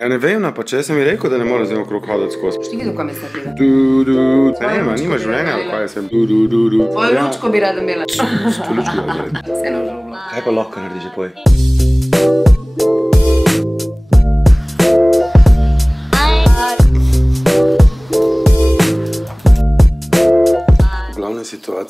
Ja ne vem, no, pa če sem ji rekel, da ne morem z njo okrog hoditi skozi. Ti videl, kam je snapila? Du, du, ne vem, nima življenja, ali kaj sem. Du, du, du, du. Tvojo Ja, lučko bi rada imela. to lučko bi rada imela. Vseeno žubla. Kaj pa lahko naredi že poj?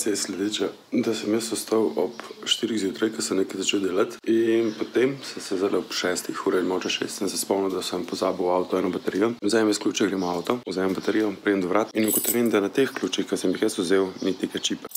Situacija je sledeča, da sem jaz ostal ob 4 zjutraj, ko sem nekaj začel delati in potem sem se zdaj ob 6 ura in moče 6 sem se spomnil, da sem pozabil v avto eno baterijo. Vzamem jaz ključe, grem v avto, vzamem baterijo, pridem do vrat in ugotovim, da na teh ključih, ki sem jih jaz vzel, ni tega čipa.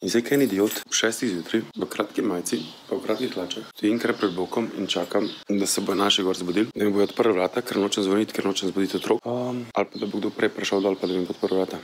In zdaj, kaj je idiot, ob šestih zjutraj, v kratki majici, pa v kratkih hlačah, stojim kar pred blokom in čakam, da se bo naši gor zbudili, da mi bojo odprli vrata, ker nočem zvoniti, ker nočem zbuditi otrok, um, ali pa da bo kdo prej prišel dol, pa da mi odprl vrata.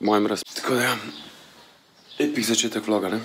Mojem raz. Tako da, ja, epik začetek vloga, ne?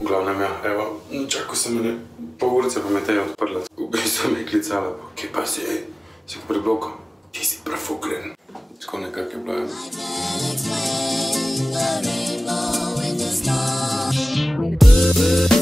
V glavnem, ja, evo, čakal sem ene pol urice, pa me te je odprla. V bistvu me je klicala, pa, kje pa si, ej, si pred blokom, ti si prafukren. Tako nekako je bilo, ja. Zdaj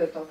je to.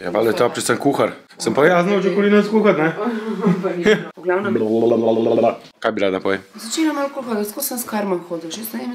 Ja, valjda je to, če sem kuhar. Sem pa jaz naučil kulino skuhati, ne? V glavnem, Kaj bi rada poje? začela malo kuhati, tako sem s karmom hodil, že sem.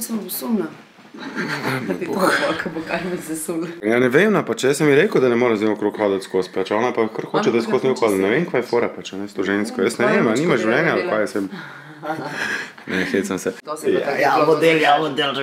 Da bo karmen sesul. Ja, ne vem, no, pa če sem ji rekel, da ne morem z njo okrog hoditi skozi, pač ona pa kar hoče, da skozi njo hodim. Ne vem, kaj je fora, pač ne, s to žensko. Jaz ne vem, nima življenja, ali kaj sem. Ne, hecam se. To se je Ja, model, ja, model.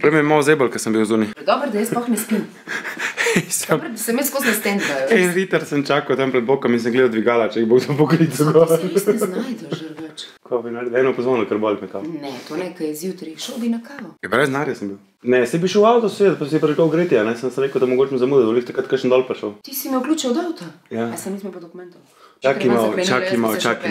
Prej me je malo zebal, ker sem bil zunaj. Dobro, da jaz sploh ne spim. Sem Dobro, da se me skozi nastendajo. En liter sem čakal tam pred bokom in sem gledal dvigala, če jih bo kdo. Se res ne znajdeš, že več. Ko bi naredil eno pozvonil, ker boli me kam. Ne, to ne, kaj je zjutraj, šel bi na kavo. Je brez narja sem bil. Ne, si bi šel v avto svet, pa si je prišel greti, a ne, sem se rekel, da mogoče mi zamuda, da bi takrat kakšen dol prišel. Ti si me vključil od avta? Ja. A sem nisem pa dokumentov. Čakaj malo, čakaj malo, čakaj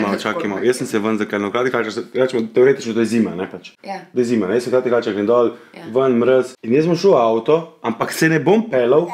malo, čakaj malo. Jaz sem se ven zaklenil, krati kačer, rečemo teoretično, da je zima, ne pač. Ja. Da je zima, ne, se krati kačer grem dol, Ja. ven mrz. In jaz bom šel v avto, ampak se ne bom pelal,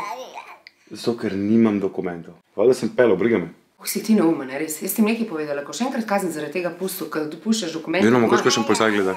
zato ker nimam dokumentov. Hvala, da sem pelal, briga me. Kako si ti neumen, res? Jaz ti nekaj povedala, ko še enkrat kazen zaradi tega pustil, ker dopuščaš dokumente. Vedno mogoče doma. kakšen policaj gleda.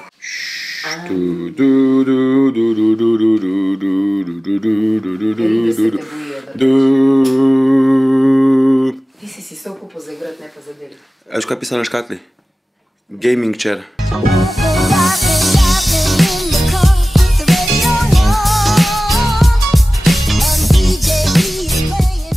Du, du, du, du, Veš, kaj je pisalo na škatli? Gaming chair.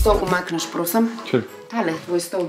To umakneš, prosim. Če? Tale, tvoj stol.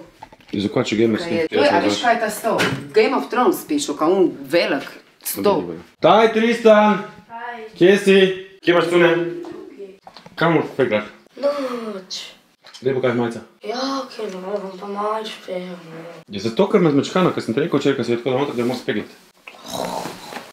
Zakaj če gamer Kaj je, to je, a veš, kaj je ta stol? Game of Thrones pišu, kao un velik stol. Daj, Tristan! Kje si? Kje imaš tune? Kam moraš pegrat? Noč. Daj pokaž majca. Ja, ker ne moram pa mač pevno. Je zato, ker me zmečkano, ker sem ti rekel včeraj, ko si je tako da noter, da moraš pegati.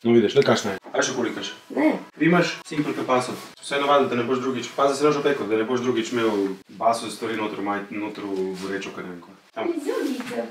No vidiš, le kašna je. Aj še kolikaš. Ne. Ti imaš simpel kapaso. Vse navadi, da ne boš drugič, pazi se nožo peko, da ne boš drugič imel baso z stvari noter, v maj- noter v vrečo, kar ne vem. kaj. Tam. Izvolite.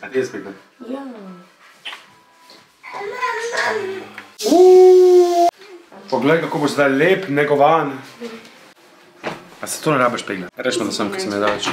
A ti je spekne? Ja. Poglej, kako boš zdaj lep, negovan. A se to ne rabiš pegle? Rečemo, da sem, ker sem je daleč.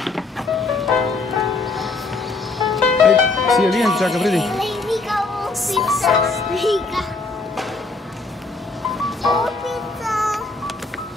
Ej, si je lijen, čakaj, pridi.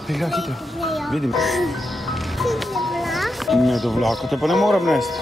Pega, hitro. Vidim. Ne, do vlaka te pa ne moram nesti.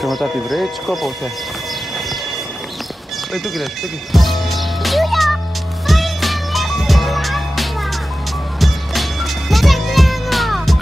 Ker ima tati vrečko, pa vse. Ej, tukaj greš, tukaj.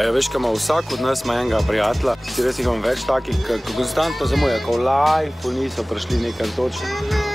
Ja, veš, kaj ima vsak od nas enega prijatelja, si res imam več takih, ki konstantno zamujajo, ko v life niso prišli nekam točno.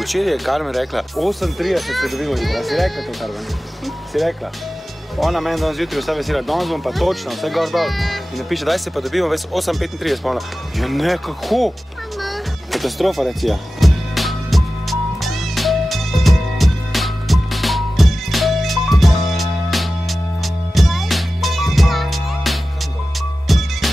Včeraj je Karmen rekla, 8.30 se dobimo jutra, si rekla to, Karmen? Si rekla? Ona meni danes zjutraj vse vesela, danes bom pa točno, vse gor dol. In napiše, daj se pa dobimo ves 8.35, pa ona, ja ne, kako? Katastrofa, reci ja.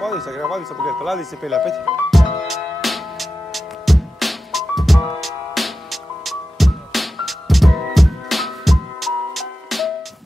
Vodi se, gre, vodi se, pogled, peladi se pelja, peti.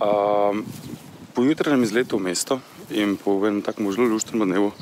Um, po jutranjem izletu v mesto in po enem takem zelo luštnem dnevu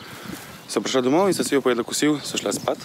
sem prišla domov in sem si jo pojedla kosil, sem šla spat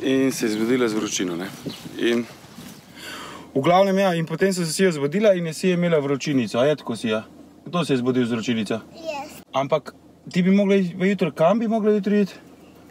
in se je zgodila z vročino. Ne? In V glavnem ja, in potem so se si jo zbudila in je si imela vročinico, a je tako si ja. Kdo se je zbudil z vročinico? Jaz, Ampak ti bi mogla iti v jutro, kam bi mogla jutri iti?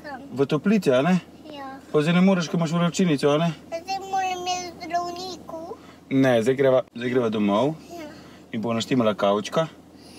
kam? V toplice, a ne? Ja. Pa zdaj ne moreš, ker imaš vročinico, a ne? Zdaj moram k zdravniku. Ne, zdaj greva, zdaj greva domov Ja. in bo naštimala kavčka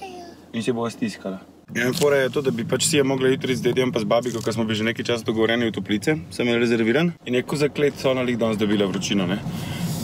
Ja. in se bo stiskala. Ja, fora je to, da bi pač si je mogla jutri z dedjem pa z babiko, ker smo bili že nekaj časa dogovorjeni v toplice, sem jo rezerviran in je ko zaklet so ona lik danes dobila vročino, ne.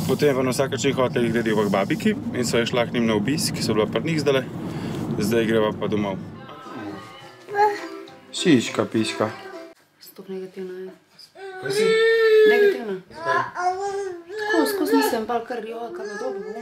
Potem je pa na vsak način hotela iti dedju k babiki in so šla k njim na obisk, ki so bila pri njih zdale, zdaj greva pa domov. Šiška, piška. Stop negativna je. Kaj si? Negativna. Tako, skozi nisem, pa kar, jo, kaj bo dobro bo.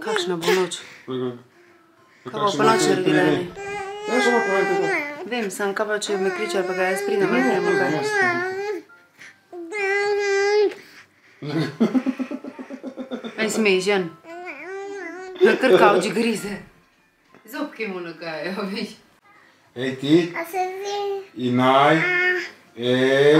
Kakšna bo noč? Kaj bo pa noč naredila? ne? Vem, sem kaj pa če me kliče, pa ga jaz pridem, ne gremo kaj. Aj smežen. Na kar kavči grize. Zobki mu nagajajo, veš. Ej ti, A se zdi? in naj, ej,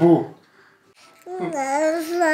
bu. La, la,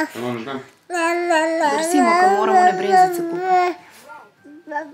la, la, la, Drsimo, ko moramo ne brezice kupiti.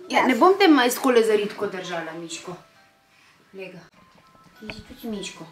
Ja, ne bom te majskole za ritko držala, Miško. Lega. Ti si tudi Miško.